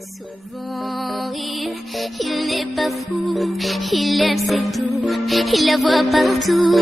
Souvent il, il n'est pas fou, il aime ses tout, il la voit partout,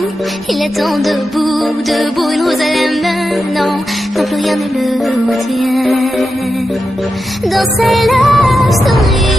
il attend debout, debout, une rose à la main, non, non plus rien ne le retient. Dans sa love story,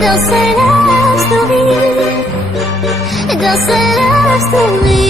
dans sa love story, dans sa story.